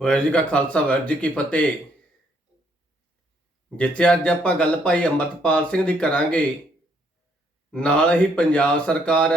ਵਾਹਿਗੁਰੂ ਜੀ ਕਾ ਖਾਲਸਾ, ਵਾਹਿਗੁਰੂ ਜੀ ਕੀ ਫਤਿਹ। ਜਿੱਥੇ ਅੱਜ ਆਪਾਂ ਗੱਲ ਭਾਈ ਅੰਮ੍ਰਿਤਪਾਲ ਸਿੰਘ ਦੀ ਕਰਾਂਗੇ, ਨਾਲ ਹੀ ਪੰਜਾਬ ਸਰਕਾਰ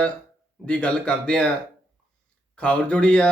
ਦੀ ਗੱਲ ਕਰਦੇ ਆਂ। ਖਬਰ ਜੁੜੀ ਆ,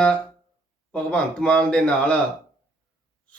ਭਗਵੰਤ ਮਾਨ ਦੇ ਨਾਲ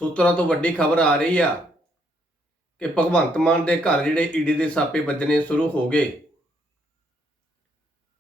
ਸੂਤਰਾਂ ਤੋਂ ਵੱਡੀ ਖਬਰ ਆ ਰਹੀ ਆ ਕਿ ਭਗਵੰਤ ਮਾਨ ਦੇ ਘਰ ਜਿਹੜੇ ਈਡੀ ਦੇ ਸਾਪੇ ਵੱਜਣੇ ਸ਼ੁਰੂ ਹੋ ਗਏ।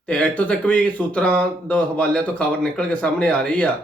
ਤੇ ਇੱਥੋਂ ਤੱਕ ਵੀ ਸੂਤਰਾਂ ਦੇ ਹਵਾਲੇ ਤੋਂ ਖਬਰ ਨਿਕਲ ਕੇ ਸਾਹਮਣੇ ਆ ਰਹੀ ਆ।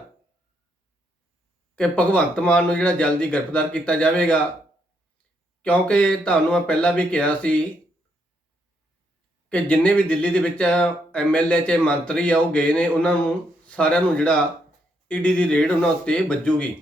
ਕਿ ਭਗਵੰਤ ਮਾਨ ਨੂੰ ਜਿਹੜਾ ਜਲਦੀ ਗ੍ਰਿਫਤਾਰ ਕੀਤਾ ਜਾਵੇਗਾ, ਕਿਉਂਕਿ ਤੁਹਾਨੂੰ ਮੈਂ ਪਹਿਲਾਂ ਵੀ ਕਿਹਾ ਸੀ ਕਿ ਜਿੰਨੇ ਵੀ ਦਿੱਲੀ ਦੇ ਵਿੱਚ ਐਮਐਲਏ 'ਚ ਮੰਤਰੀ ਆ, ਉਹ ਗਏ ਨੇ, ਉਹਨਾਂ ਨੂੰ ਸਾਰਿਆਂ ਨੂੰ ਜਿਹੜਾ ਈਡੀ ਦੀ ਰੇਡ ਉਹਨਾਂ ਉੱਤੇ ਵੱਜੂਗੀ।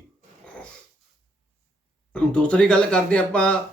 ਦੂਸਰੀ ਗੱਲ ਕਰਦੇ ਹਾਂ ਆਪਾਂ,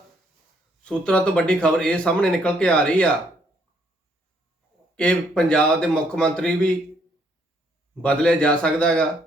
ਸੂਤਰਾਂ ਤੋਂ ਵੱਡੀ ਖਬਰ ਇਹ ਸਾਹਮਣੇ ਨਿਕਲ ਕੇ ਆ ਰਹੀ ਆ ਕਿ ਪੰਜਾਬ ਦੇ ਮੁੱਖ ਮੰਤਰੀ ਵੀ ਬਦਲਿਆ ਜਾ ਸਕਦਾ ਹੈਗਾ।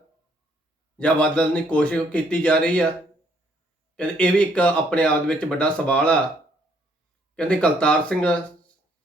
ਜਾਂ ਬਦਲਣ ਦੀ ਕੋਸ਼ਿਸ਼ ਕੀਤੀ ਜਾ ਰਹੀ ਆ। ਕਹਿੰਦੇ ਇਹ ਵੀ ਇੱਕ ਆਪਣੇ ਆਪ ਦੇ ਵਿੱਚ ਵੱਡਾ ਸਵਾਲ ਆ। ਕਹਿੰਦੇ ਕਲਤਾਰ ਸਿੰਘ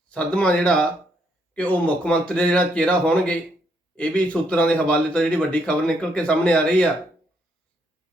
ਸਦਮਾ ਜਿਹੜਾ ਕਿ ਉਹ ਮੁੱਖ ਮੰਤਰੀ ਦਾ ਜਿਹੜਾ ਚਿਹਰਾ ਹੋਣਗੇ, ਇਹ ਵੀ ਸੂਤਰਾਂ ਦੇ ਹਵਾਲੇ ਤੋਂ ਜਿਹੜੀ ਵੱਡੀ ਖਬਰ ਨਿਕਲ ਕੇ ਸਾਹਮਣੇ ਆ ਰਹੀ ਆ।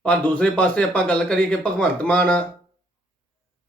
ਪਰ ਦੂਸਰੇ ਪਾਸੇ ਆਪਾਂ ਗੱਲ ਕਰੀਏ ਕਿ ਭਗਵੰਤ ਮਾਨ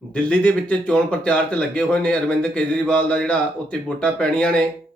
ਦਿੱਲੀ ਦੇ ਵਿੱਚ ਚੋਣ ਪ੍ਰਚਾਰ 'ਚ ਲੱਗੇ ਹੋਏ ਨੇ। ਅਰਵਿੰਦ ਕੇਜਰੀਵਾਲ ਦਾ ਜਿਹੜਾ ਉੱਥੇ ਵੋਟਾਂ ਪੈਣੀਆਂ ਨੇ।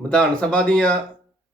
ਵਿਧਾਨ ਸਭਾ ਦੀਆਂ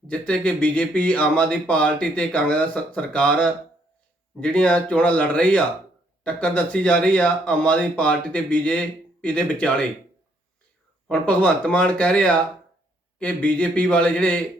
ਜਿੱਥੇ ਕਿ ਬੀਜੇਪੀ ਆਮ ਆਦਮੀ ਪਾਰਟੀ ਤੇ ਕਾਂਗਰਸ ਸਰਕਾਰ ਜਿਹੜੀਆਂ ਚੋਣਾਂ ਲੜ ਰਹੀ ਆ ਟੱਕਰ ਦੱਸੀ ਜਾ ਰਹੀ ਆ ਆਮ ਆਦਮੀ ਪਾਰਟੀ ਤੇ ਬੀਜੇਪੀ ਦੇ ਵਿਚਾਲੇ। ਹੁਣ ਭਗਵੰਤ ਮਾਨ ਕਹਿ ਰਿਹਾ ਕਿ ਬੀਜੇਪੀ ਵਾਲੇ ਜਿਹੜੇ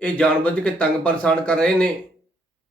ਇਹ ਜਾਣਬੁੱਝ ਕੇ ਤੰਗ ਪਰੇਸ਼ਾਨ ਕਰ ਰਹੇ ਨੇ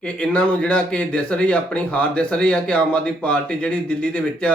ਕਿ ਇਹਨਾਂ ਨੂੰ ਜਿਹੜਾ ਕਿ ਦਿਸ ਰਹੀ ਆ, ਆਪਣੀ ਹਾਰ ਦਿਸ ਰਹੀ ਆ ਕਿ ਆਮ ਆਦਮੀ ਪਾਰਟੀ ਜਿਹੜੀ ਦਿੱਲੀ ਦੇ ਵਿੱਚ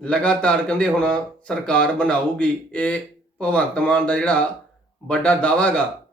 ਲਗਾਤਾਰ ਕਹਿੰਦੇ ਹੁਣ ਸਰਕਾਰ ਬਣਾਊਗੀ ਇਹ ਭਗਵੰਤ ਮਾਨ ਦਾ ਜਿਹੜਾ ਵੱਡਾ ਦਾਅਵਾ ਗਾ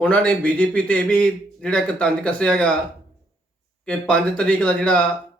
ਉਹਨਾਂ ਨੇ ਬੀਜੇਪੀ ਤੇ ਇਹ ਵੀ ਜਿਹੜਾ ਇੱਕ ਤੰਜ ਕੱਸਿਆਗਾ ਕਿ 5 ਤਰੀਕ ਦਾ ਜਿਹੜਾ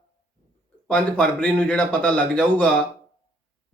5 ਫਰਵਰੀ ਨੂੰ ਜਿਹੜਾ ਪਤਾ ਲੱਗ ਜਾਊਗਾ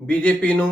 ਬੀਜੇਪੀ ਨੂੰ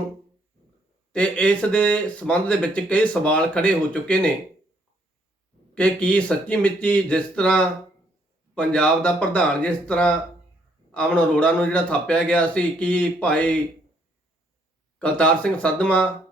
ਤੇ ਇਸ ਦੇ ਸੰਬੰਧ ਦੇ ਵਿੱਚ ਕਈ ਸਵਾਲ ਖੜੇ ਹੋ ਚੁੱਕੇ ਨੇ ਕਿ ਕੀ ਸੱਚੀ ਮਿੱਚੀ ਜਿਸ ਤਰ੍ਹਾਂ ਪੰਜਾਬ ਦਾ ਪ੍ਰਧਾਨ ਜਿਸ ਤਰ੍ਹਾਂ ਅਮਨ ਅਰੋੜਾ ਨੂੰ ਜਿਹੜਾ ਥਾਪਿਆ ਗਿਆ ਸੀ, ਕਿ ਭਾਈ ਕਰਤਾਰ ਸਿੰਘ ਸੱਧਮਾ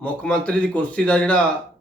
ਮੁੱਖ ਮੰਤਰੀ ਦੀ ਕੁਰਸੀ ਦਾ ਜਿਹੜਾ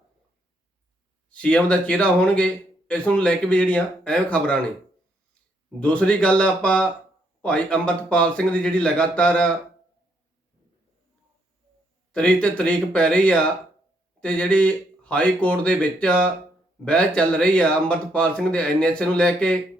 ਸੀਐਮ ਦਾ ਚਿਹਰਾ ਹੋਣਗੇ, ਇਸ ਨੂੰ ਲੈ ਕੇ ਵੀ ਜਿਹੜੀਆਂ ਅਹਿਮ ਖਬਰਾਂ ਨੇ। ਦੂਸਰੀ ਗੱਲ ਆਪਾਂ ਭਾਈ ਅੰਮ੍ਰਿਤਪਾਲ ਸਿੰਘ ਦੀ ਜਿਹੜੀ ਲਗਾਤਾਰ ਤਰੀਕ ਤੇ ਤਰੀਕ ਪੈ ਰਹੀ ਆ ਤੇ ਜਿਹੜੀ ਹਾਈ ਕੋਰਟ ਦੇ ਵਿੱਚ ਬਹਿਸ ਚੱਲ ਰਹੀ ਆ ਅੰਮ੍ਰਿਤਪਾਲ ਸਿੰਘ ਦੇ ਐਨਐਸਏ ਨੂੰ ਲੈ ਕੇ।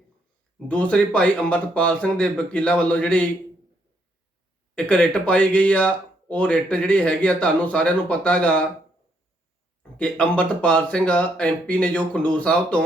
ਦੂਸਰੀ ਭਾਈ ਅੰਮ੍ਰਿਤਪਾਲ ਸਿੰਘ ਦੇ ਵਕੀਲਾਂ ਵੱਲੋਂ ਜਿਹੜੀ ਇੱਕ ਰਿਟ ਪਾਈ ਗਈ ਆ, ਉਹ ਰਿਟ ਜਿਹੜੀ ਹੈਗੀ ਆ, ਤੁਹਾਨੂੰ ਸਾਰਿਆਂ ਨੂੰ ਪਤਾ ਹੈਗਾ ਕਿ ਅੰਮ੍ਰਿਤਪਾਲ ਸਿੰਘ ਐਮਪੀ ਨੇ ਜੋ ਖੰਡੂਰ ਸਾਹਿਬ ਤੋਂ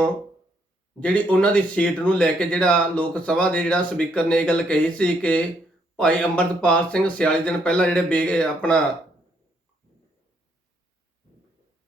ਜਿਹੜੀ ਉਹਨਾਂ ਦੀ ਸੀਟ ਨੂੰ ਲੈ ਕੇ ਜਿਹੜਾ ਲੋਕ ਸਭਾ ਦੇ ਜਿਹੜਾ ਸਪੀਕਰ ਨੇ ਇਹ ਗੱਲ ਕਹੀ ਸੀ ਕਿ ਭਾਈ ਅੰਮ੍ਰਿਤਪਾਲ ਸਿੰਘ 46 ਦਿਨ ਪਹਿਲਾਂ ਜਿਹੜੇ ਬੇ ਆਪਣਾ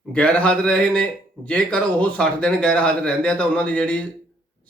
ਗੈਰ ਹਾਜ਼ਰ ਰਹੇ ਨੇ, ਜੇਕਰ ਉਹ 60 ਦਿਨ ਗੈਰ ਹਾਜ਼ਰ ਰਹਿੰਦੇ ਆ ਤਾਂ ਉਹਨਾਂ ਦੀ ਜਿਹੜੀ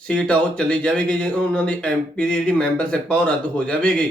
ਸੀਟ ਆ ਉਹ ਚਲੀ ਜਾਵੇਗੀ, ਜੇ ਉਹਨਾਂ ਦੀ ਐਮਪੀ ਦੀ ਜਿਹੜੀ ਮੈਂਬਰਸ਼ਿਪ ਆ ਉਹ ਰੱਦ ਹੋ ਜਾਵੇਗੀ।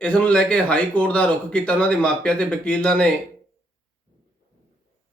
ਇਸ ਨੂੰ ਲੈ ਕੇ ਹਾਈ ਕੋਰਟ ਦਾ ਰੁਖ ਕੀਤਾ, ਉਹਨਾਂ ਦੇ ਮਾਪਿਆਂ ਤੇ ਵਕੀਲਾਂ ਨੇ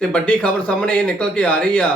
ਤੇ ਵੱਡੀ ਖਬਰ ਸਾਹਮਣੇ ਇਹ ਨਿਕਲ ਕੇ ਆ ਰਹੀ ਆ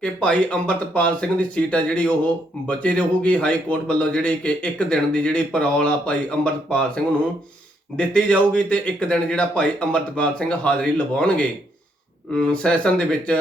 ਕਿ ਭਾਈ ਅੰਮ੍ਰਿਤਪਾਲ ਸਿੰਘ ਦੀ ਸੀਟ ਆ ਜਿਹੜੀ ਉਹ ਬਚੇ ਰਹੂਗੀ, ਹਾਈ ਕੋਰਟ ਵੱਲੋਂ ਜਿਹੜੀ ਕਿ ਇੱਕ ਦਿਨ ਦੀ ਜਿਹੜੀ ਪਰੌਲ ਆ ਭਾਈ ਅੰਮ੍ਰਿਤਪਾਲ ਸਿੰਘ ਨੂੰ ਦਿੱਤੀ ਜਾਊਗੀ ਤੇ ਇੱਕ ਦਿਨ ਜਿਹੜਾ ਭਾਈ ਅੰਮ੍ਰਿਤਪਾਲ ਸਿੰਘ ਹਾਜ਼ਰੀ ਲਵਾਉਣਗੇ। ਸੈਸ਼ਨ ਦੇ ਵਿੱਚ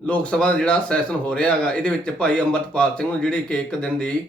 ਲੋਕ ਸਭਾ ਦਾ ਜਿਹੜਾ ਸੈਸ਼ਨ ਹੋ ਰਿਹਾ ਹੈਗਾ, ਇਹਦੇ ਵਿੱਚ ਭਾਈ ਅੰਮ੍ਰਿਤਪਾਲ ਸਿੰਘ ਨੂੰ ਜਿਹੜੀ ਕਿ ਇੱਕ ਦਿਨ ਦੀ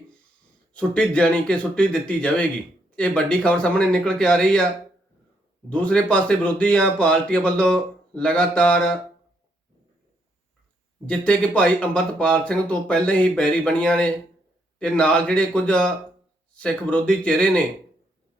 ਛੁੱਟੀ ਜਾਣੀ ਕਿ ਛੁੱਟੀ ਦਿੱਤੀ ਜਾਵੇਗੀ। ਇਹ ਵੱਡੀ ਖਬਰ ਸਾਹਮਣੇ ਨਿਕਲ ਕੇ ਆ ਰਹੀ ਆ। ਦੂਸਰੇ ਪਾਸੇ ਵਿਰੋਧੀਆਂ ਪਾਰਟੀਆਂ ਵੱਲੋਂ ਲਗਾਤਾਰ ਜਿੱਥੇ ਕਿ ਭਾਈ ਅੰਮ੍ਰਿਤਪਾਲ ਸਿੰਘ ਤੋਂ ਪਹਿਲੇ ਹੀ ਬੈਰੀ ਬਣੀਆਂ ਨੇ ਤੇ ਨਾਲ ਜਿਹੜੇ ਕੁਝ ਸਿੱਖ ਵਿਰੋਧੀ ਚਿਹਰੇ ਨੇ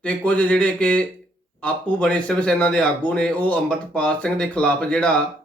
ਤੇ ਕੁਝ ਜਿਹੜੇ ਕਿ ਆਪੂ ਬਣੇ ਸਿਵ ਸੈਨਾ ਦੇ ਆਗੂ ਨੇ ਉਹ ਅੰਮ੍ਰਿਤਪਾਲ ਸਿੰਘ ਦੇ ਖਿਲਾਫ ਜਿਹੜਾ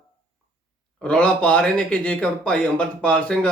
ਰੌਲਾ ਪਾ ਰਹੇ ਨੇ ਕਿ ਜੇਕਰ ਭਾਈ ਅੰਮ੍ਰਿਤਪਾਲ ਸਿੰਘ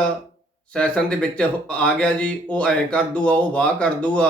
ਸੈਸ਼ਨ ਦੇ ਵਿੱਚ ਆ ਗਿਆ ਜੀ ਉਹ ਐਂ ਕਰ ਦੂਆ ਉਹ ਵਾਹ ਕਰ ਦੂਆ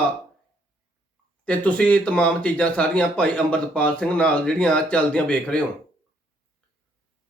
ਤੇ ਤੁਸੀਂ ਇਹ तमाम ਚੀਜ਼ਾਂ ਸਾਰੀਆਂ ਭਾਈ ਅੰਮ੍ਰਿਤਪਾਲ ਸਿੰਘ ਨਾਲ ਜਿਹੜੀਆਂ ਚੱਲਦੀਆਂ ਵੇਖ ਰਹੇ ਹੋ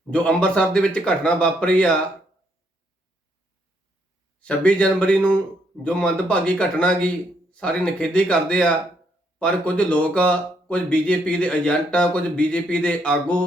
ਜੋ ਅੰਮ੍ਰਿਤਸਰ ਦੇ ਵਿੱਚ ਘਟਨਾ ਵਾਪਰੀ ਆ 26 ਜਨਵਰੀ ਨੂੰ ਜੋ ਮੰਦਭਾਗੀ ਘਟਨਾ ਗਈ ਸਾਰੇ ਨਿਖੇਧੀ ਕਰਦੇ ਆ, ਪਰ ਕੁਝ ਲੋਕ, ਕੁਝ ਬੀਜੇਪੀ ਦੇ ਏਜੰਟ ਆ ਕੁਝ ਬੀਜੇਪੀ ਦੇ ਆਗੂ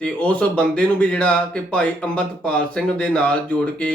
ਤੇ ਉਸ ਬੰਦੇ ਨੂੰ ਵੀ ਜਿਹੜਾ ਕਿ ਭਾਈ ਅੰਮ੍ਰਿਤਪਾਲ ਸਿੰਘ ਦੇ ਨਾਲ ਜੋੜ ਕੇ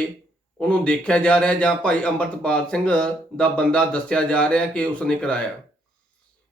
ਉਹਨੂੰ ਦੇਖਿਆ ਜਾ ਰਿਹਾ ਜਾਂ ਭਾਈ ਅੰਮ੍ਰਿਤਪਾਲ ਸਿੰਘ ਦਾ ਬੰਦਾ ਦੱਸਿਆ ਜਾ ਰਿਹਾ ਕਿ ਉਸਨੇ ਕਰਾਇਆ।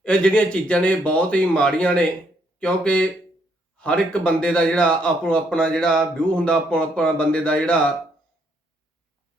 ਇਹ ਜਿਹੜੀਆਂ ਚੀਜ਼ਾਂ ਨੇ ਬਹੁਤ ਹੀ ਮਾੜੀਆਂ ਨੇ, ਕਿਉਂਕਿ ਹਰ ਇੱਕ ਬੰਦੇ ਦਾ ਜਿਹੜਾ ਆਪੋ ਆਪਣਾ ਜਿਹੜਾ ਵਿਊ ਹੁੰਦਾ, ਆਪੋ ਆਪਣਾ ਬੰਦੇ ਦਾ ਜਿਹੜਾ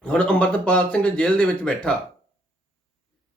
ਹੁਣ ਅੰਮ੍ਰਿਤਪਾਲ ਸਿੰਘ ਜੇਲ੍ਹ ਦੇ ਵਿੱਚ ਬੈਠਾ।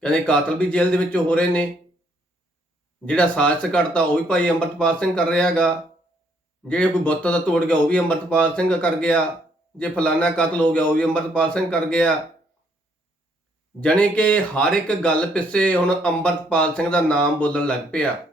ਕਹਿੰਦੇ ਕਾਤਲ ਵੀ ਜੇਲ੍ਹ ਦੇ ਵਿੱਚ ਹੋ ਰਹੇ ਨੇ। ਜਿਹੜਾ ਸਾਜ਼ਿਸ਼ ਘੜਤਾ ਉਹ ਵੀ ਭਾਈ ਅੰਮ੍ਰਿਤਪਾਲ ਸਿੰਘ ਕਰ ਰਿਹਾ ਹੈਗਾ। ਜਿਹੜੇ ਕੋਈ ਬੁੱਤ ਦਾ ਤੋੜ ਗਿਆ ਉਹ ਵੀ ਅੰਮ੍ਰਿਤਪਾਲ ਸਿੰਘ ਕਰ ਗਿਆ। ਜੇ ਫਲਾਨਾ ਕਤਲ ਹੋ ਗਿਆ ਉਹ ਵੀ ਅੰਮ੍ਰਿਤਪਾਲ ਸਿੰਘ ਕਰ ਗਿਆ। ਜਾਣੀ ਕਿ ਹਰ ਇੱਕ ਗੱਲ ਪਿੱਛੇ ਹੁਣ ਅੰਮ੍ਰਿਤਪਾਲ ਸਿੰਘ ਦਾ ਨਾਮ ਬੋਲਣ ਲੱਗ ਪਿਆ।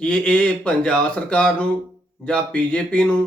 ਕਿ ਇਹ ਪੰਜਾਬ ਸਰਕਾਰ ਨੂੰ ਜਾਂ ਬੀਜੇਪੀ ਨੂੰ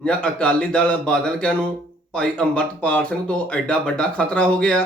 ਜਾਂ ਅਕਾਲੀ ਦਲ ਬਾਦਲ ਕਿਆਂ ਨੂੰ ਭਾਈ ਅੰਮ੍ਰਿਤਪਾਲ ਸਿੰਘ ਤੋਂ ਐਡਾ ਵੱਡਾ ਖਤਰਾ ਹੋ ਗਿਆ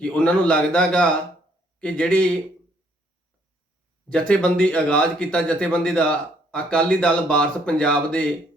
ਕਿ ਉਹਨਾਂ ਨੂੰ ਲੱਗਦਾਗਾ ਕਿ ਜਿਹੜੀ ਜਥੇਬੰਦੀ, ਆਗਾਜ਼ ਕੀਤਾ ਜਥੇਬੰਦੀ ਦਾ ਅਕਾਲੀ ਦਲ ਵਾਰਸ ਪੰਜਾਬ ਦੇ,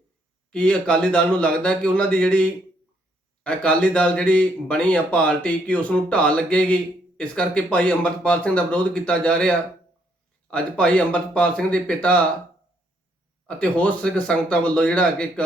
ਕੀ ਅਕਾਲੀ ਦਲ ਨੂੰ ਲੱਗਦਾ ਕਿ ਉਹਨਾਂ ਦੀ ਜਿਹੜੀ ਅਕਾਲੀ ਦਲ ਜਿਹੜੀ ਬਣੀ ਆ ਪਾਰਟੀ, ਕਿ ਉਸ ਨੂੰ ਢਾਲ ਲੱਗੇਗੀ? ਇਸ ਕਰਕੇ ਭਾਈ ਅੰਮ੍ਰਿਤਪਾਲ ਸਿੰਘ ਦਾ ਵਿਰੋਧ ਕੀਤਾ ਜਾ ਰਿਹਾ। ਅੱਜ ਭਾਈ ਅੰਮ੍ਰਿਤਪਾਲ ਸਿੰਘ ਦੇ ਪਿਤਾ ਅਤੇ ਹੋਰ ਸਿੱਖ ਸੰਗਤਾਂ ਵੱਲੋਂ ਜਿਹੜਾ ਕਿ ਇੱਕ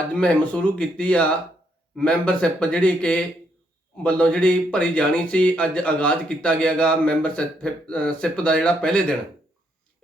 ਅੱਜ ਮੁਹਿੰਮ ਸ਼ੁਰੂ ਕੀਤੀ ਆ, ਮੈਂਬਰਸ਼ਿਪ ਜਿਹੜੀ ਕਿ ਵੱਲੋਂ ਜਿਹੜੀ ਭਰੀ ਜਾਣੀ ਸੀ, ਅੱਜ ਆਗਾਜ਼ ਕੀਤਾ ਗਿਆਗਾ ਮੈਂਬਰਸ਼ਿਪ ਦਾ ਜਿਹੜਾ ਪਹਿਲੇ ਦਿਨ।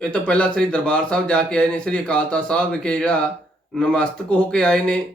ਇਹ ਤੋਂ ਪਹਿਲਾਂ ਸ੍ਰੀ ਦਰਬਾਰ ਸਾਹਿਬ ਜਾ ਕੇ ਆਏ ਨੇ, ਸ੍ਰੀ ਅਕਾਲ ਤਖਤ ਸਾਹਿਬ ਵਿਖੇ ਜਿਹੜਾ ਨਮਸਤਕ ਹੋ ਕੇ ਆਏ ਨੇ,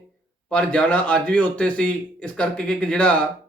ਪਰ ਜਾਣਾ ਅੱਜ ਵੀ ਉੱਥੇ ਸੀ। ਇਸ ਕਰਕੇ ਕਿ ਜਿਹੜਾ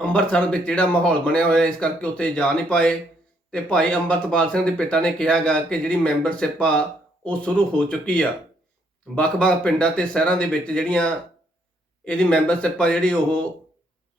ਅੰਮ੍ਰਿਤਸਰ ਵਿੱਚ ਜਿਹੜਾ ਮਾਹੌਲ ਬਣਿਆ ਹੋਇਆ, ਇਸ ਕਰਕੇ ਉੱਥੇ ਜਾ ਨਹੀਂ ਪਾਏ। ਤੇ ਭਾਈ ਅੰਮ੍ਰਿਤਪਾਲ ਸਿੰਘ ਦੇ ਪਿਤਾ ਨੇ ਕਿਹਾਗਾ ਕਿ ਜਿਹੜੀ ਮੈਂਬਰਸ਼ਿਪ ਆ, ਉਹ ਸ਼ੁਰੂ ਹੋ ਚੁੱਕੀ ਆ। ਵੱਖ-ਵੱਖ ਪਿੰਡਾਂ ਤੇ ਸ਼ਹਿਰਾਂ ਦੇ ਵਿੱਚ ਜਿਹੜੀਆਂ ਇਹਦੀ ਮੈਂਬਰਸ਼ਿਪ ਆ ਜਿਹੜੀ ਉਹ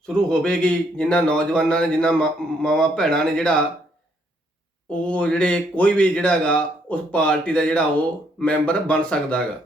ਸ਼ੁਰੂ ਹੋਵੇਗੀ ਜਿਨ੍ਹਾਂ ਨੌਜਵਾਨਾਂ ਨੇ ਜਿਨ੍ਹਾਂ ਮਾਂ- ਮਾਵਾਂ ਭੈਣਾਂ ਨੇ ਜਿਹੜਾ ਉਹ ਜਿਹੜੇ ਕੋਈ ਵੀ ਜਿਹੜਾ ਹੈਗਾ, ਉਸ ਪਾਰਟੀ ਦਾ ਜਿਹੜਾ ਉਹ ਮੈਂਬਰ ਬਣ ਸਕਦਾ ਹੈਗਾ।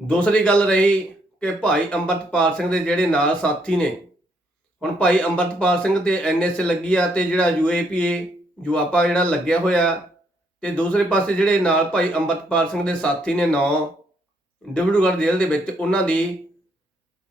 ਦੂਸਰੀ ਗੱਲ ਰਹੀ ਕਿ ਭਾਈ ਅੰਮ੍ਰਿਤਪਾਲ ਸਿੰਘ ਦੇ ਜਿਹੜੇ ਨਾਲ ਸਾਥੀ ਨੇ, ਹੁਣ ਭਾਈ ਅੰਮ੍ਰਿਤਪਾਲ ਸਿੰਘ ਤੇ ਐਨਐਸ ਲੱਗੀ ਆ ਤੇ ਜਿਹੜਾ ਯੂਏਪੀਏ ਜੁਆਪਾ ਜਿਹੜਾ ਲੱਗਿਆ ਹੋਇਆ ਤੇ ਦੂਸਰੇ ਪਾਸੇ ਜਿਹੜੇ ਨਾਲ ਭਾਈ ਅੰਮ੍ਰਿਤਪਾਲ ਸਿੰਘ ਦੇ ਸਾਥੀ ਨੇ ਨੌ ਡਿਬੜੂਗੜ੍ਹ ਜੇਲ੍ਹ ਦੇ ਵਿੱਚ ਉਹਨਾਂ ਦੀ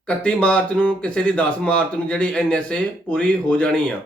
31 ਮਾਰਚ ਨੂੰ ਕਿਸੇ ਦੀ 10 ਮਾਰਚ ਨੂੰ ਜਿਹੜੀ ਐਨਐਸਏ ਪੂਰੀ ਹੋ ਜਾਣੀ ਆ।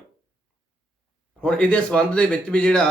ਹੁਣ ਇਹਦੇ ਸੰਬੰਧ ਦੇ ਵਿੱਚ ਵੀ ਜਿਹੜਾ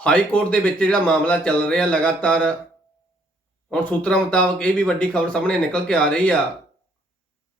ਹਾਈ ਕੋਰਟ ਦੇ ਵਿੱਚ ਜਿਹੜਾ ਮਾਮਲਾ ਚੱਲ ਰਿਹਾ ਲਗਾਤਾਰ, ਹੁਣ ਸੂਤਰਾਂ ਮੁਤਾਬਕ ਇਹ ਵੀ ਵੱਡੀ ਖਬਰ ਸਾਹਮਣੇ ਨਿਕਲ ਕੇ ਆ ਰਹੀ ਆ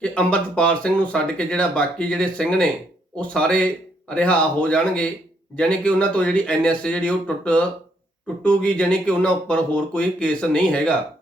ਕਿ ਅੰਮ੍ਰਿਤਪਾਲ ਸਿੰਘ ਨੂੰ ਛੱਡ ਕੇ ਜਿਹੜਾ ਬਾਕੀ ਜਿਹੜੇ ਸਿੰਘ ਨੇ, ਉਹ ਸਾਰੇ ਰਿਹਾ ਹੋ ਜਾਣਗੇ, ਜਾਣੀ ਕਿ ਉਹਨਾਂ ਤੋਂ ਜਿਹੜੀ ਐਨਐਸਏ ਜਿਹੜੀ ਉਹ ਟੁੱਟ, ਟੁੱਟੂਗੀ, ਜਾਣੀ ਕਿ ਉਹਨਾਂ ਉੱਪਰ ਹੋਰ ਕੋਈ ਕੇਸ ਨਹੀਂ ਹੈਗਾ।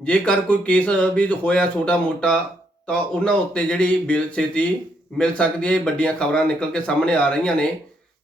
ਜੇਕਰ ਕੋਈ ਕੇਸ ਵੀ ਹੋਇਆ ਛੋਟਾ ਮੋਟਾ, ਤਾਂ ਉਹਨਾਂ ਉੱਤੇ ਜਿਹੜੀ ਬਿਲ ਛੇਤੀ ਮਿਲ ਸਕਦੀ ਹੈ। ਵੱਡੀਆਂ ਖਬਰਾਂ ਨਿਕਲ ਕੇ ਸਾਹਮਣੇ ਆ ਰਹੀਆਂ ਨੇ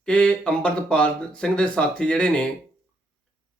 ਕਿ ਅੰਮ੍ਰਿਤਪਾਲ ਸਿੰਘ ਦੇ ਸਾਥੀ ਜਿਹੜੇ ਨੇ,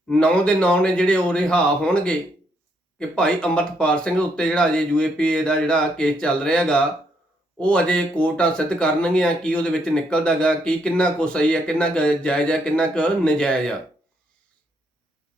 ਨੌ ਦੇ ਨੌ ਨੇ ਜਿਹੜੇ ਉਹ ਰਿਹਾ ਹੋਣਗੇ ਕਿ ਭਾਈ ਅੰਮ੍ਰਿਤਪਾਲ ਸਿੰਘ ਉੱਤੇ ਜਿਹੜਾ ਅਜੇ ਯੂਏਪੀਏ ਦਾ ਜਿਹੜਾ ਕੇਸ ਚੱਲ ਰਿਹਾ ਹੈਗਾ ਉਹ ਅਜੇ ਕੋਰਟਾਂ ਸਿੱਧ ਕਰਨਗੀਆਂ, ਕਿ ਉਹਦੇ ਵਿੱਚ ਨਿਕਲਦਾਗਾ, ਕਿ ਕਿੰਨਾ ਕੁ ਸਹੀ ਹੈ ਕਿੰਨਾ ਕੁ ਜਾਇਜ਼ ਹੈ ਕਿੰਨਾ ਕੁ ਨਜਾਇਜ਼ ਆ।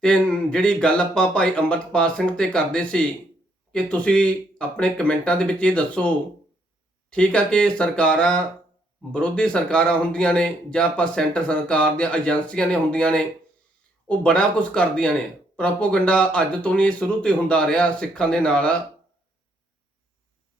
ਤੇ ਜਿਹੜੀ ਗੱਲ ਆਪਾਂ ਭਾਈ ਅੰਮ੍ਰਿਤਪਾਲ ਸਿੰਘ ਤੇ ਕਰਦੇ ਸੀ, ਕਿ ਤੁਸੀਂ ਆਪਣੇ ਕਮੈਂਟਾਂ ਦੇ ਵਿੱਚ ਇਹ ਦੱਸੋ, ਠੀਕ ਆ ਕਿ ਸਰਕਾਰਾਂ, ਵਿਰੋਧੀ ਸਰਕਾਰਾਂ ਹੁੰਦੀਆਂ ਨੇ, ਜਾਂ ਆਪਾਂ ਸੈਂਟਰ ਸਰਕਾਰ ਦੀਆਂ ਏਜੰਸੀਆਂ ਨੇ ਹੁੰਦੀਆਂ ਨੇ, ਉਹ ਬੜਾ ਕੁਝ ਕਰਦੀਆਂ ਨੇ। ਪ੍ਰੋਪੋਗੰਡਾ ਅੱਜ ਤੋਂ ਨਹੀਂ ਸ਼ੁਰੂ ਤੋਂ ਹੁੰਦਾ ਰਿਹਾ ਸਿੱਖਾਂ ਦੇ ਨਾਲ।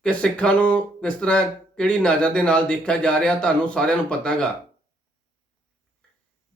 ਕਿ ਸਿੱਖਾਂ ਨੂੰ ਕਿਸ ਤਰ੍ਹਾਂ ਕਿਹੜੀ ਨਜ਼ਰ ਦੇ ਨਾਲ ਦੇਖਿਆ ਜਾ ਰਿਹਾ, ਤੁਹਾਨੂੰ ਸਾਰਿਆਂ ਨੂੰ ਪਤਾਗਾ।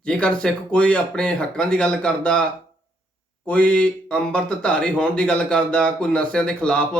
ਜੇਕਰ ਸਿੱਖ ਕੋਈ ਆਪਣੇ ਹੱਕਾਂ ਦੀ ਗੱਲ ਕਰਦਾ, ਕੋਈ ਅੰਮ੍ਰਿਤ ਧਾਰੀ ਹੋਣ ਦੀ ਗੱਲ ਕਰਦਾ, ਕੋਈ ਨਸ਼ਿਆਂ ਦੇ ਖਿਲਾਫ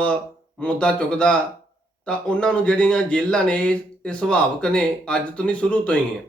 ਮੁੱਦਾ ਚੁੱਕਦਾ, ਤਾਂ ਉਹਨਾਂ ਨੂੰ ਜਿਹੜੀਆਂ ਜੇਲ੍ਹਾਂ ਨੇ, ਇਹ ਸੁਭਾਵਕ ਨੇ, ਅੱਜ ਤੋਂ ਨਹੀਂ ਸ਼ੁਰੂ ਤੋਂ ਹੀ ਹੈ।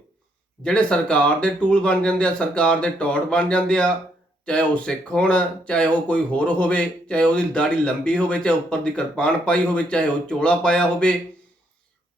ਜਿਹੜੇ ਸਰਕਾਰ ਦੇ ਟੂਲ ਬਣ ਜਾਂਦੇ ਆ, ਸਰਕਾਰ ਦੇ ਟੌਟ ਬਣ ਜਾਂਦੇ ਆ ਚਾਹੇ ਉਹ ਸਿੱਖ ਹੋਣ, ਚਾਹੇ ਉਹ ਕੋਈ ਹੋਰ ਹੋਵੇ, ਚਾਹੇ ਉਹਦੀ ਦਾੜੀ ਲੰਬੀ ਹੋਵੇ, ਚਾਹੇ ਉੱਪਰ ਦੀ ਕਿਰਪਾਨ ਪਾਈ ਹੋਵੇ, ਚਾਹੇ ਉਹ ਚੋਲਾ ਪਾਇਆ ਹੋਵੇ,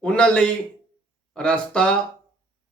ਉਹਨਾਂ ਲਈ ਰਸਤਾ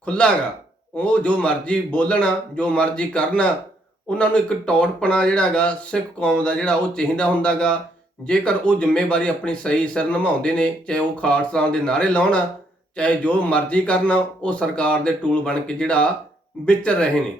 ਖੁੱਲਾਗਾ। ਉਹ ਜੋ ਮਰਜ਼ੀ ਬੋਲਣਾ, ਜੋ ਮਰਜ਼ੀ ਕਰਨਾ, ਉਹਨਾਂ ਨੂੰ ਇੱਕ ਟੌਟਪਣਾ ਜਿਹੜਾ ਹੈਗਾ, ਸਿੱਖ ਕੌਮ ਦਾ ਜਿਹੜਾ ਉਹ ਚਾਹੀਦਾ ਹੁੰਦਾਗਾ। ਜੇਕਰ ਉਹ ਜ਼ਿੰਮੇਵਾਰੀ ਆਪਣੀ ਸਹੀ ਸਿਰ ਨਿਭਾਉਂਦੇ ਨੇ, ਚਾਹੇ ਉਹ ਖਾਲਸਾ ਦੇ ਨਾਰੇ ਲਾਉਣ, ਚਾਹੇ ਜੋ ਮਰਜ਼ੀ ਕਰਨ, ਉਹ ਸਰਕਾਰ ਦੇ ਟੂਲ ਬਣ ਕੇ ਜਿਹੜਾ ਵਿਚਰ ਰਹੇ ਨੇ।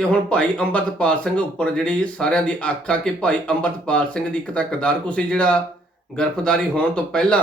ਤੇ ਹੁਣ ਭਾਈ ਅੰਮ੍ਰਿਤਪਾਲ ਸਿੰਘ ਉੱਪਰ ਜਿਹੜੀ ਸਾਰਿਆਂ ਦੀ ਆਖਾ ਕਿ ਭਾਈ ਅੰਮ੍ਰਿਤਪਾਲ ਸਿੰਘ ਦੀ ਇੱਕ ਤਾਂ ਕਦਾਰਕੁਸੀ ਜਿਹੜਾ ਗ੍ਰਿਫਤਾਰੀ ਹੋਣ ਤੋਂ ਪਹਿਲਾਂ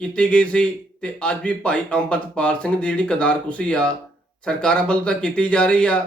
ਕੀਤੀ ਗਈ ਸੀ ਤੇ ਅੱਜ ਵੀ ਭਾਈ ਅੰਮ੍ਰਿਤਪਾਲ ਸਿੰਘ ਦੀ ਜਿਹੜੀ ਕਦਾਰਕੁਸੀ ਆ, ਸਰਕਾਰਾਂ ਵੱਲੋਂ ਤਾਂ ਕੀਤੀ ਜਾ ਰਹੀ ਆ।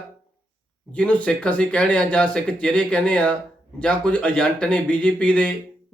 ਜਿਹਨੂੰ ਸਿੱਖ ਅਸੀਂ ਕਹਿੰਦੇ ਆ ਜਾਂ ਸਿੱਖ ਚਿਹਰੇ ਕਹਿੰਦੇ ਆ ਜਾਂ ਕੁਝ ਏਜੰਟ ਨੇ ਬੀਜੇਪੀ ਦੇ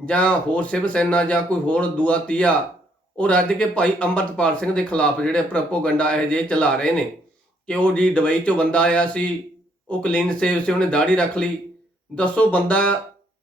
ਜਾਂ ਹੋਰ ਸਿਵ ਸੈਨਾ ਜਾਂ ਕੋਈ ਹੋਰ ਦੂਆ ਤੀਆ, ਉਹ ਰੱਜ ਕੇ ਭਾਈ ਅੰਮ੍ਰਿਤਪਾਲ ਸਿੰਘ ਦੇ ਖਿਲਾਫ ਜਿਹੜੇ ਪ੍ਰੋਪੋਗੰਡਾ ਇਹ ਜੇ ਚਲਾ ਰਹੇ ਨੇ ਕਿ ਉਹ ਜੀ ਦੁਬਈ ਚੋਂ ਬੰਦਾ ਆਇਆ ਸੀ ਉਹ ਕਲੀਨ ਸੇਵ ਸੀ ਨੇ ਦਾੜੀ ਰੱਖ ਲਈ। ਦੱਸੋ ਬੰਦਾ,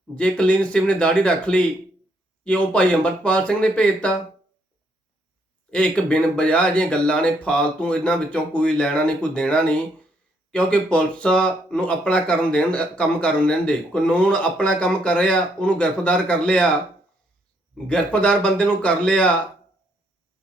ਜੇ ਕਲੀਨ ਸੇਵ ਨੇ ਦਾੜੀ ਰੱਖ ਲਈ, ਕਿ ਉਹ ਭਾਈ ਅੰਮ੍ਰਿਤਪਾਲ ਸਿੰਘ ਨੇ ਭੇਜਤਾ? ਇਹ ਇੱਕ ਬਿਨ ਬਜਾ ਜਿਹੀਆਂ ਗੱਲਾਂ ਨੇ, ਫਾਲਤੂ ਇਹਨਾਂ ਵਿੱਚੋਂ ਕੋਈ ਲੈਣਾ ਨਹੀਂ, ਕੋਈ ਦੇਣਾ ਨਹੀਂ, ਕਿਉਂਕਿ ਪੁਲਿਸ ਨੂੰ ਆਪਣਾ ਕਰਨ ਦੇਣ, ਕੰਮ ਕਰਨ ਦੇਣ ਦੇ। ਕਾਨੂੰਨ ਆਪਣਾ ਕੰਮ ਕਰ ਰਿਹਾ, ਉਹਨੂੰ ਗ੍ਰਿਫਤਾਰ ਕਰ ਲਿਆ। ਗ੍ਰਿਫਤਾਰ ਬੰਦੇ ਨੂੰ ਕਰ ਲਿਆ,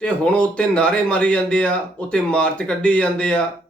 ਤੇ ਹੁਣ ਉੱਥੇ ਨਾਰੇ ਮਾਰੀ ਜਾਂਦੇ ਆ, ਉੱਥੇ ਮਾਰਚ ਕੱਢੀ ਜਾਂਦੇ ਆ।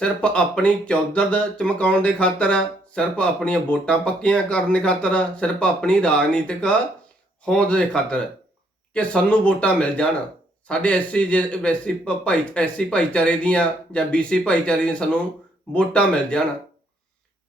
ਸਿਰਫ ਆਪਣੀ ਚੌਧਰ ਚਮਕਾਉਣ ਦੇ ਖਾਤਰ, ਸਿਰਫ ਆਪਣੀਆਂ ਵੋਟਾਂ ਪੱਕੀਆਂ ਕਰਨ ਦੇ ਖਾਤਰ, ਸਿਰਫ ਆਪਣੀ ਰਾਜਨੀਤਿਕ ਹੋਂਦ ਦੇ ਖਾਤਰ ਕਿ ਸਾਨੂੰ ਵੋਟਾਂ ਮਿਲ ਜਾਣ। ਸਾਡੇ ਐਸਸੀ ਐਸਸੀ ਭਾਈ, ਐਸਸੀ ਭਾਈਚਾਰੇ ਦੀਆਂ ਜਾਂ ਬੀਸੀ ਭਾਈਚਾਰੇ ਦੀਆਂ ਸਾਨੂੰ ਵੋਟਾਂ ਮਿਲ ਜਾਣ।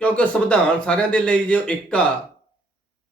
ਕਿਉਂਕਿ ਸੰਵਿਧਾਨ ਸਾਰਿਆਂ ਦੇ ਲਈ ਜੇ ਇੱਕ ਆ,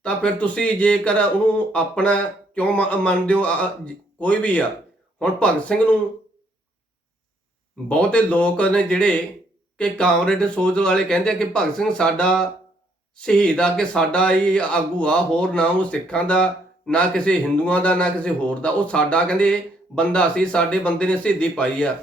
ਤਾਂ ਫਿਰ ਤੁਸੀਂ ਜੇਕਰ ਉਹਨੂੰ ਆਪਣਾ ਕਿਉਂ ਮੰਨਦੇ ਹੋ ਕੋਈ ਵੀ ਆ। ਹੁਣ ਭਗਤ ਸਿੰਘ ਨੂੰ ਬਹੁਤੇ ਲੋਕ ਨੇ ਜਿਹੜੇ ਕਿ ਕਾਮਰੇਡ ਸੋਚ ਵਾਲੇ ਕਹਿੰਦੇ ਆ ਕਿ ਭਗਤ ਸਿੰਘ ਸਾਡਾ ਸ਼ਹੀਦ ਆ, ਕਿ ਸਾਡਾ ਹੀ ਆਗੂ ਆ, ਹੋਰ ਨਾ ਉਹ ਸਿੱਖਾਂ ਦਾ, ਨਾ ਕਿਸੇ ਹਿੰਦੂਆਂ ਦਾ, ਨਾ ਕਿਸੇ ਹੋਰ ਦਾ। ਉਹ ਸਾਡਾ ਕਹਿੰਦੇ ਬੰਦਾ ਸੀ, ਸਾਡੇ ਬੰਦੇ ਨੇ ਸ਼ਹੀਦੀ ਪਾਈ ਆ।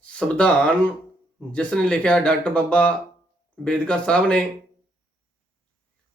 ਸੰਵਿਧਾਨ ਜਿਸ ਨੇ ਲਿਖਿਆ ਡਾਕਟਰ ਬਾਬਾ ਬੇਦਕਰ ਸਾਹਿਬ ਨੇ,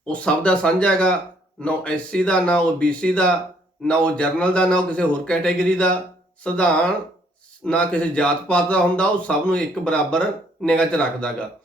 ਉਹ ਸਭ ਦਾ ਸਾਂਝਾ ਹੈਗਾ। ਨਾ ਐਸਸੀ ਦਾ, ਨਾ ਉਹ ਬੀਸੀ ਦਾ, ਨਾ ਉਹ ਜਰਨਲ ਦਾ, ਨਾ ਉਹ ਕਿਸੇ ਹੋਰ ਕੈਟਾਗਰੀ ਦਾ। ਸੰਵਿਧਾਨ ਨਾ ਕਿਸੇ ਜਾਤ ਪਾਤ ਦਾ ਹੁੰਦਾ, ਉਹ ਸਭ ਨੂੰ ਇੱਕ ਬਰਾਬਰ ਨਿਗਾਹ 'ਚ ਰੱਖਦਾਗਾ।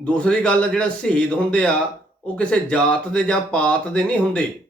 ਦੂਸਰੀ ਗੱਲ, ਜਿਹੜਾ ਸ਼ਹੀਦ ਹੁੰਦੇ ਆ, ਉਹ ਕਿਸੇ ਜਾਤ ਦੇ ਜਾਂ ਪਾਤ ਦੇ ਨਹੀਂ ਹੁੰਦੇ।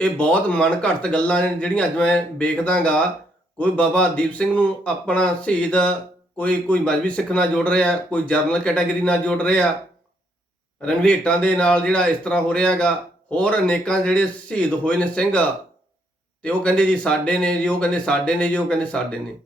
ਇਹ ਬਹੁਤ ਮਨ ਘੜਤ ਗੱਲਾਂ ਨੇ, ਜਿਹੜੀਆਂ ਅੱਜ ਮੈਂ ਵੇਖਦਾਗਾ। ਕੋਈ ਬਾਬਾ ਦੀਪ ਸਿੰਘ ਨੂੰ ਆਪਣਾ ਸ਼ਹੀਦ ਕੋਈ ਕੋਈ ਮਜਬੀ ਸਿੱਖ ਨਾਲ ਜੋੜ ਰਿਹਾ, ਕੋਈ ਜਰਨਲ ਕੈਟਾਗਰੀ ਨਾਲ ਜੋੜ ਰਿਹਾ, ਰੰਗਰੇਟਾਂ ਦੇ ਨਾਲ ਜਿਹੜਾ ਇਸ ਤਰ੍ਹਾਂ ਹੋ ਰਿਹਾਗਾ, ਹੋਰ ਅਨੇਕਾਂ ਜਿਹੜੇ ਸ਼ਹੀਦ ਹੋਏ ਨੇ ਸਿੰਘ, ਤੇ ਉਹ ਕਹਿੰਦੇ ਜੀ ਸਾਡੇ ਨੇ ਜੀ, ਉਹ ਕਹਿੰਦੇ ਸਾਡੇ ਨੇ ਜੀ, ਉਹ ਕਹਿੰਦੇ ਸਾਡੇ ਨੇ।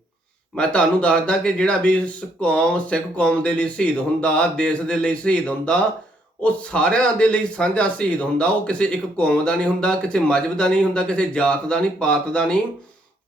ਮੈਂ ਤੁਹਾਨੂੰ ਦੱਸਦਾ ਕਿ ਜਿਹੜਾ ਵੀ ਇਸ ਕੌਮ, ਸਿੱਖ ਕੌਮ ਦੇ ਲਈ ਸ਼ਹੀਦ ਹੁੰਦਾ, ਦੇਸ਼ ਦੇ ਲਈ ਸ਼ਹੀਦ ਹੁੰਦਾ, ਉਹ ਸਾਰਿਆਂ ਦੇ ਲਈ ਸਾਂਝਾ ਸ਼ਹੀਦ ਹੁੰਦਾ। ਉਹ ਕਿਸੇ ਇੱਕ ਕੌਮ ਦਾ ਨਹੀਂ ਹੁੰਦਾ, ਕਿਸੇ ਮਜਬ ਦਾ ਨਹੀਂ ਹੁੰਦਾ, ਕਿਸੇ ਜਾਤ ਦਾ ਨਹੀਂ, ਪਾਤ ਦਾ ਨਹੀਂ,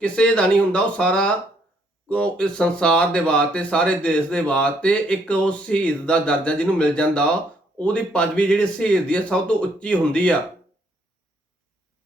ਕਿਸੇ ਦਾ ਨਹੀਂ ਹੁੰਦਾ। ਉਹ ਸਾਰਾ ਇਸ ਸੰਸਾਰ ਦੇ ਵਾਸਤੇ, ਸਾਰੇ ਦੇਸ਼ ਦੇ ਵਾਸਤੇ ਇੱਕ ਉਹ ਸ਼ਹੀਦ ਦਾ ਦਰਜਾ ਜਿਹਨੂੰ ਮਿਲ ਜਾਂਦਾ। ਉਹਦੀ ਪਦਵੀ ਜਿਹੜੀ ਸ਼ਹੀਦ ਦੀ ਹੈ, ਸਭ ਤੋਂ ਉੱਚੀ ਹੁੰਦੀ ਆ।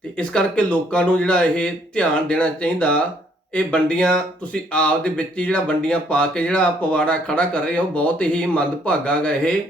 ਤੇ ਇਸ ਕਰਕੇ ਲੋਕਾਂ ਨੂੰ ਜਿਹੜਾ ਇਹ ਧਿਆਨ ਦੇਣਾ ਚਾਹੀਦਾ ਇਹ ਬੰਡੀਆਂ ਤੁਸੀਂ ਆਪ ਦੇ ਵਿੱਚ ਹੀ ਜਿਹੜਾ ਵੰਡੀਆਂ ਪਾ ਕੇ ਜਿਹੜਾ ਪਵਾੜਾ ਖੜਾ ਕਰ ਰਹੇ ਹੋ, ਬਹੁਤ ਹੀ ਮੰਦਭਾਗਾ ਗਾ ਇਹ।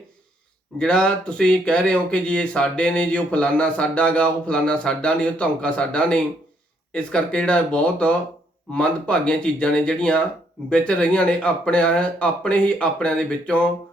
ਜਿਹੜਾ ਤੁਸੀਂ ਕਹਿ ਰਹੇ ਹੋ ਕਿ ਜੀ ਇਹ ਸਾਡੇ ਨੇ ਜੀ, ਉਹ ਫਲਾਨਾ ਸਾਡਾਗਾ ਉਹ ਫਲਾਨਾ ਸਾਡਾ ਨਹੀਂ, ਉਹ ਧੌਂਕਾ ਸਾਡਾ ਨਹੀਂ। ਇਸ ਕਰਕੇ ਜਿਹੜਾ ਬਹੁਤ ਮੰਦਭਾਗੀਆਂ ਚੀਜ਼ਾਂ ਨੇ ਜਿਹੜੀਆਂ ਵਿੱਚ ਰਹੀਆਂ ਨੇ ਆਪਣੇ ਆਪਣੇ ਹੀ ਆਪਣਿਆਂ ਦੇ ਵਿੱਚੋਂ।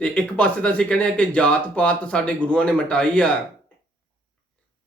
ਤੇ ਇੱਕ ਪਾਸੇ ਤਾਂ ਅਸੀਂ ਕਹਿੰਦੇ ਆ ਕਿ ਜਾਤ ਪਾਤ ਸਾਡੇ ਗੁਰੂਆਂ ਨੇ ਮਟਾਈ ਆ।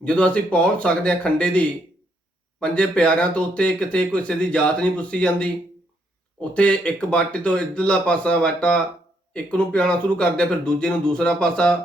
ਜਦੋਂ ਅਸੀਂ ਪਹੁੰਚ ਸਕਦੇ ਆ ਖੰਡੇ ਦੀ ਪੰਜੇ ਪਿਆਰਿਆਂ ਤੋਂ ਉੱਤੇ ਕਿਤੇ ਕਿਸੇ ਦੀ ਜਾਤ ਨਹੀਂ ਪੁੱਛੀ ਜਾਂਦੀ। ਉੱਥੇ ਇੱਕ ਬਾਟੇ ਤੋਂ ਇਧਰਲਾ ਪਾਸਾ ਵਾਟਾ, ਇੱਕ ਨੂੰ ਪਿਆਣਾ ਸ਼ੁਰੂ ਕਰਦੇ ਫਿਰ ਦੂਜੇ ਨੂੰ ਦੂਸਰਾ ਪਾਸਾ।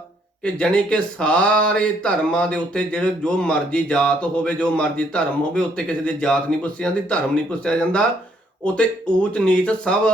ਕਿ ਜਣੀ ਕਿ ਸਾਰੇ ਧਰਮਾਂ ਦੇ ਉੱਤੇ ਜਿਹੜੇ ਜੋ ਮਰਜ਼ੀ ਜਾਤ ਹੋਵੇ, ਜੋ ਮਰਜ਼ੀ ਧਰਮ ਹੋਵੇ, ਉੱਤੇ ਕਿਸੇ ਦੀ ਜਾਤ ਨਹੀਂ ਪੁੱਛੀ ਜਾਂਦੀ, ਧਰਮ ਨਹੀਂ ਪੁੱਛਿਆ ਜਾਂਦਾ। ਉੱਤੇ ਊਚ ਨੀਚ ਸਭ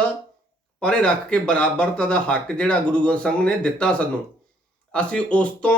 ਪਰੇ ਰੱਖ ਕੇ ਬਰਾਬਰਤਾ ਦਾ ਹੱਕ ਜਿਹੜਾ ਗੁਰੂ ਗੋਬਿੰਦ ਸਿੰਘ ਨੇ ਦਿੱਤਾ ਸਾਨੂੰ। ਅਸੀਂ ਉਸ ਤੋਂ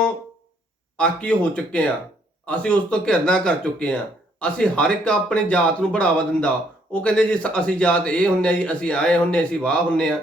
ਆਕੀ ਹੋ ਚੁੱਕੇ ਆ ਅਸੀਂ ਉਸ ਤੋਂ ਘਿਰਨਾ ਕਰ ਚੁੱਕੇ ਆ ਅਸੀਂ ਹਰ ਇੱਕ ਆਪਣੇ ਜਾਤ ਨੂੰ ਬੜਾਵਾ ਦਿੰਦਾ। ਉਹ ਕਹਿੰਦੇ ਜੀ ਅਸੀਂ ਜਾਤ ਇਹ ਹੁੰਨੇ ਆ ਜੀ, ਅਸੀਂ ਆਏ ਹੁੰਨੇ, ਅਸੀਂ ਵਾਹ ਹੁੰਨੇ ਆ।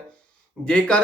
ਜੇਕਰ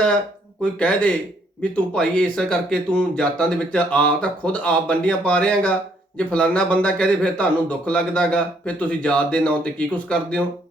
ਕੋਈ ਕਹਿ ਦੇ ਵੀ ਤੂੰ ਭਾਈ ਇਸ ਕਰਕੇ ਤੂੰ ਜਾਤਾਂ ਦੇ ਵਿੱਚ ਆ, ਤਾਂ ਖੁਦ ਆਪ ਬੰਡੀਆਂ ਪਾ ਰਿਹਾਗਾ। ਜੇ ਫਲਾਨਾ ਬੰਦਾ ਕਹਦੇ ਫਿਰ ਤੁਹਾਨੂੰ ਦੁੱਖ ਲੱਗਦਾਗਾ। ਫਿਰ ਤੁਸੀਂ ਜਾਤ ਦੇ ਨਾਂ ਤੇ ਕੀ ਕੁਛ ਕਰਦੇ ਹੋ?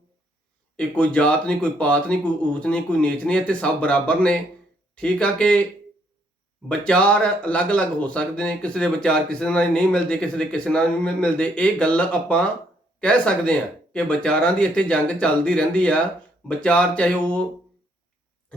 ਇਹ ਕੋਈ ਜਾਤ ਨਹੀਂ, ਕੋਈ ਪਾਤ ਨਹੀਂ, ਕੋਈ ਊਚ ਨਹੀਂ, ਕੋਈ ਨੀਚ ਨਹੀਂ, ਇੱਥੇ ਸਭ ਬਰਾਬਰ ਨੇ। ਠੀਕ ਆ ਕਿ ਵਿਚਾਰ ਅਲੱਗ-ਅਲੱਗ ਹੋ ਸਕਦੇ ਨੇ, ਕਿਸੇ ਦੇ ਵਿਚਾਰ ਕਿਸੇ ਨਾਲ ਨਹੀਂ ਮਿਲਦੇ, ਕਿਸੇ ਦੇ ਕਿਸੇ ਨਾਲ ਨਹੀਂ ਮਿਲਦੇ। ਇਹ ਗੱਲ ਆਪਾਂ ਕਹਿ ਸਕਦੇ ਹਾਂ ਕਿ ਵਿਚਾਰਾਂ ਦੀ ਇੱਥੇ ਜੰਗ ਚੱਲਦੀ ਰਹਿੰਦੀ ਆ। ਵਿਚਾਰ ਚਾਹੇ ਉਹ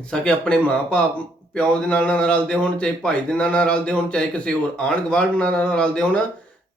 ਸਕੇ ਆਪਣੇ ਮਾਂ-ਬਾਪ ਪਿਓ ਦੇ ਨਾਲ ਨਾਲ ਰਲਦੇ ਹੋਣ, ਚਾਹੇ ਭਾਈ ਦੇ ਨਾਲ ਨਾਲ ਰਲਦੇ ਹੋਣ, ਚਾਹੇ ਕਿਸੇ ਹੋਰ ਆਂਢ ਗੁਆਂਢ ਨਾਲ ਨਾਲ ਰਲਦੇ ਹੋਣ,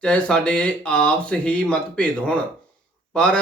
ਚਾਹੇ ਸਾਡੇ ਆਪਸ ਹੀ ਮਤਭੇਦ ਹੋਣ। ਪਰ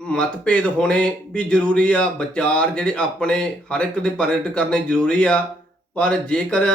ਮਤਭੇਦ ਹੋਣੇ ਵੀ ਜ਼ਰੂਰੀ ਆ। ਵਿਚਾਰ ਜਿਹੜੇ ਆਪਣੇ ਹਰ ਇੱਕ ਦੇ ਪ੍ਰਗਟ ਕਰਨੇ ਜ਼ਰੂਰੀ ਆ। ਪਰ ਜੇਕਰ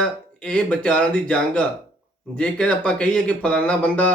ਇਹ ਵਿਚਾਰਾਂ ਦੀ ਜੰਗ ਜੇਕਰ ਆਪਾਂ ਕਹੀਏ ਕਿ ਫਲਾਣਾ ਬੰਦਾ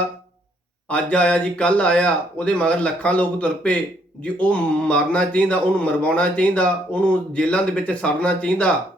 ਅੱਜ ਆਇਆ ਜੀ ਕੱਲ ਆਇਆ, ਉਹਦੇ ਮਗਰ ਲੱਖਾਂ ਲੋਕ ਤੁਰ ਪਏ, ਜੀ ਉਹ ਮਾਰਨਾ ਚਾਹੀਦਾ, ਉਹਨੂੰ ਮਰਵਾਉਣਾ ਚਾਹੀਦਾ, ਉਹਨੂੰ ਜੇਲ੍ਹਾਂ ਦੇ ਵਿੱਚ ਸੜਨਾ ਚਾਹੀਦਾ,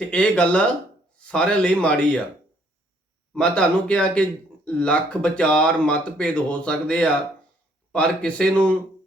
ਤੇ ਇਹ ਗੱਲ ਸਾਰਿਆਂ ਲਈ ਮਾੜੀ ਆ। ਮੈਂ ਤੁਹਾਨੂੰ ਕਿਹਾ ਕਿ ਲੱਖ ਵਿਚਾਰ ਮਤਭੇਦ ਹੋ ਸਕਦੇ ਆ, ਪਰ ਕਿਸੇ ਨੂੰ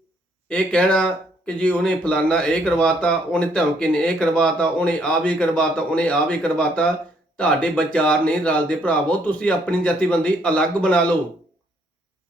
ਇਹ ਕਹਿਣਾ ਕਿ ਜੀ ਉਹਨੇ ਫਲਾਨਾ ਇਹ ਕਰਵਾਤਾ, ਉਹਨੇ ਧਮਕੀ ਨੇ ਇਹ ਕਰਵਾਤਾ, ਉਹਨੇ ਆ ਵੀ ਕਰਵਾਤਾ, ਉਹਨੇ ਆ ਵੀ ਕਰਵਾਤਾ। ਤੁਹਾਡੇ ਵਿਚਾਰ ਨਹੀਂ ਰਲਦੇ ਭਰਾਵੋ, ਤੁਸੀਂ ਆਪਣੀ ਜਥੇਬੰਦੀ ਅਲੱਗ ਬਣਾ ਲਓ।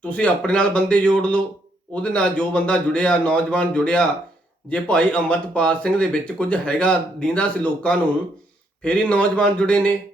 ਤੁਸੀਂ ਆਪਣੇ ਨਾਲ ਬੰਦੇ ਜੋੜ ਲਓ। ਉਹਦੇ ਨਾਲ ਜੋ ਬੰਦਾ ਜੁੜਿਆ, ਨੌਜਵਾਨ ਜੁੜਿਆ, ਜੇ ਭਾਈ ਅਮਰਤਪਾਲ ਸਿੰਘ ਦੇ ਵਿੱਚ ਕੁਝ ਹੈਗਾ, ਦੀਂਦਾ ਸੀ ਲੋਕਾਂ ਨੂੰ, ਫੇਰ ਹੀ ਨੌਜਵਾਨ ਜੁੜੇ ਨੇ।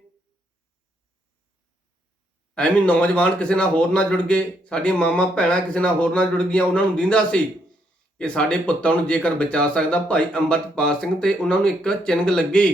ਐਵੇਂ ਨੌਜਵਾਨ ਕਿਸੇ ਨਾਲ ਹੋਰ ਨਾਲ ਜੁੜ ਗਏ, ਸਾਡੀਆਂ ਮਾਮਾ ਭੈਣਾਂ ਕਿਸੇ ਨਾਲ ਹੋਰ ਨਾਲ ਜੁੜ ਗਈਆਂ, ਉਹਨਾਂ ਨੂੰ ਦਿੰਦਾ ਸੀ। ਕਿ ਸਾਡੇ ਪੁੱਤਾਂ ਨੂੰ ਜੇਕਰ ਬਚਾ ਸਕਦਾ, ਭਾਈ ਅੰਮ੍ਰਿਤਪਾਲ ਸਿੰਘ ਤੇ ਉਹਨਾਂ ਨੂੰ ਇੱਕ ਚਿੰਗ ਲੱਗੀ।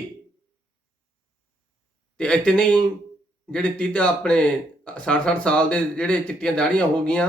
ਤੇ ਇੱਥੇ ਨਹੀਂ, ਜਿਹੜੇ ਤੀਤਾ ਆਪਣੇ 60-60 ਸਾਲ ਦੇ ਜਿਹੜੇ ਚਿੱਟੀਆਂ ਦਾੜੀਆਂ ਹੋ ਗਈਆਂ,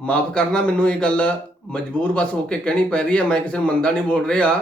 ਮਾਫ ਕਰਨਾ ਮੈਨੂੰ ਇਹ ਗੱਲ ਮਜਬੂਰ ਬਸ ਹੋ ਕੇ ਕਹਿਣੀ ਪੈ ਰਹੀ ਹੈ, ਮੈਂ ਕਿਸੇ ਨੂੰ ਮੰਦਾ ਨਹੀਂ ਬੋਲ ਰਿਹਾ।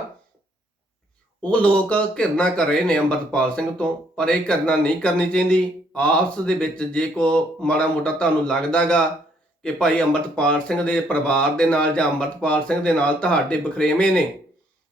ਉਹ ਲੋਕ ਘਿਰਨਾ ਕਰ ਰਹੇ ਨੇ ਅੰਮ੍ਰਿਤਪਾਲ ਸਿੰਘ ਤੋਂ, ਪਰ ਇਹ ਘਿਰਨਾ ਨਹੀਂ ਕਰਨੀ ਚਾਹੀਦੀ। ਆਪਸ ਦੇ ਵਿੱਚ ਜੇ ਕੋ ਮਾੜਾ ਮੋਟਾ ਤੁਹਾਨੂੰ ਲੱਗਦਾਗਾ ਕਿ ਭਾਈ ਅੰਮ੍ਰਿਤਪਾਲ ਸਿੰਘ ਦੇ ਪਰਿਵਾਰ ਦੇ ਨਾਲ ਜਾਂ ਅੰਮ੍ਰਿਤਪਾਲ ਸਿੰਘ ਦੇ ਨਾਲ ਤੁਹਾਡੇ ਬਖਰੇਵੇਂ ਨੇ,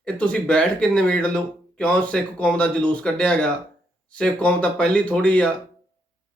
ਇਹ ਤੁਸੀਂ ਬੈਠ ਕੇ ਨਿਬੇੜ ਲਓ। ਕਿਉਂ ਸਿੱਖ ਕੌਮ ਦਾ ਜਲੂਸ ਕੱਢਿਆ ਕੱਢਿਆਗਾ ਸਿੱਖ ਕੌਮ ਤਾਂ ਪਹਿਲੀ ਥੋੜੀ ਆ।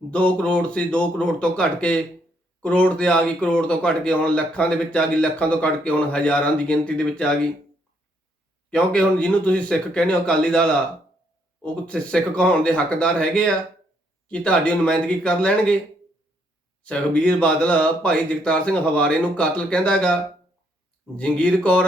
2 ਕਰੋੜ ਸੀ 2 ਕਰੋੜ ਤੋਂ ਘਟ ਕੇ, ਕਰੋੜ ਤੇ ਆ ਗਈ, ਕਰੋੜ ਤੋਂ ਘਟ ਕੇ, ਹੁਣ ਲੱਖਾਂ ਦੇ ਵਿੱਚ ਆ ਗਈ, ਲੱਖਾਂ ਤੋਂ ਘਟ ਕੇ ਹੁਣ ਹਜ਼ਾਰਾਂ ਦੀ ਗਿਣਤੀ ਦੇ ਵਿੱਚ ਆ ਗਈ। ਕਿਉਂਕਿ ਹੁਣ ਜਿਹਨੂੰ ਤੁਸੀਂ ਸਿੱਖ ਕਹਿੰਦੇ ਹੋ, ਅਕਾਲੀ ਦਲ ਆ, ਉਹ ਸਿੱਖ ਕਹਾਉਣ ਦੇ ਹੱਕਦਾਰ ਹੈਗੇ ਆ ਕਿ ਤੁਹਾਡੀ ਨੁਮਾਇੰਦਗੀ ਕਰ ਲੈਣਗੇ। ਸੁਖਬੀਰ ਬਾਦਲ ਭਾਈ ਜਗਤਾਰ ਸਿੰਘ ਹਵਾਰੇ ਨੂੰ ਕਾਤਲ ਕਹਿੰਦਾ ਹੈਗਾ। ਜੰਗੀਰ ਕੌਰ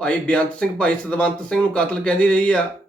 ਭਾਈ ਬੇਅੰਤ ਸਿੰਘ, ਭਾਈ ਸਤਵੰਤ ਸਿੰਘ ਨੂੰ ਕਾਤਲ ਕਹਿੰਦੀ ਰਹੀ ਆ।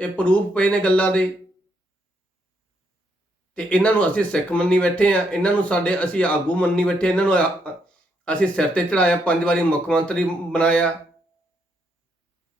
ਇਹ ਪ੍ਰੂਫ ਪਏ ਨੇ ਗੱਲਾਂ ਦੇ। ਤੇ ਇਹਨਾਂ ਨੂੰ ਅਸੀਂ ਸਿੱਖ ਮੰਨੀ ਬੈਠੇ ਆ। ਇਹਨਾਂ ਨੂੰ ਸਾਡੇ ਅਸੀਂ ਆਗੂ ਮੰਨੀ ਬੈਠੇ ਇਹਨਾਂ ਨੂੰ ਅਸੀਂ ਸਿਰ ਤੇ ਚੜਾਇਆ ਪੰਜ ਵਾਰੀ ਮੁੱਖ ਮੰਤਰੀ ਬਣਾਇਆ।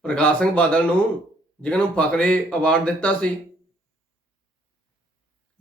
ਪ੍ਰਕਾਸ਼ ਸਿੰਘ ਬਾਦਲ ਨੂੰ ਜਿਹਨਾਂ ਨੂੰ ਫਕਰੇ ਅਵਾਰਡ ਦਿੱਤਾ ਸੀ।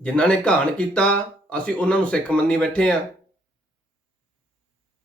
ਜਿਨ੍ਹਾਂ ਨੇ ਘਾਣ ਕੀਤਾ ਅਸੀਂ ਉਹਨਾਂ ਨੂੰ ਸਿੱਖ ਮੰਨੀ ਬੈਠੇ ਆ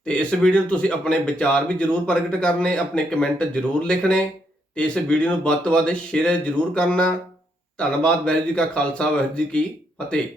ਤੇ ਇਸ ਵੀਡੀਓ ਨੂੰ ਤੁਸੀਂ ਆਪਣੇ ਵਿਚਾਰ ਵੀ ਜਰੂਰ ਪ੍ਰਗਟ ਕਰਨੇ, ਆਪਣੇ ਕਮੈਂਟ ਜਰੂਰ ਲਿਖਣੇ ਤੇ ਇਸ ਵੀਡੀਓ ਨੂੰ ਵੱਧ ਤੋਂ ਵੱਧ ਸ਼ੇਅਰ ਜਰੂਰ ਕਰਨਾ। ਧੰਨਵਾਦ, ਵਾਹਿਗੁਰੂ ਜੀ ਕਾ ਖਾਲਸਾ, ਵਾਹਿਗੁਰੂ ਜੀ ਕੀ ਫਤਿਹ।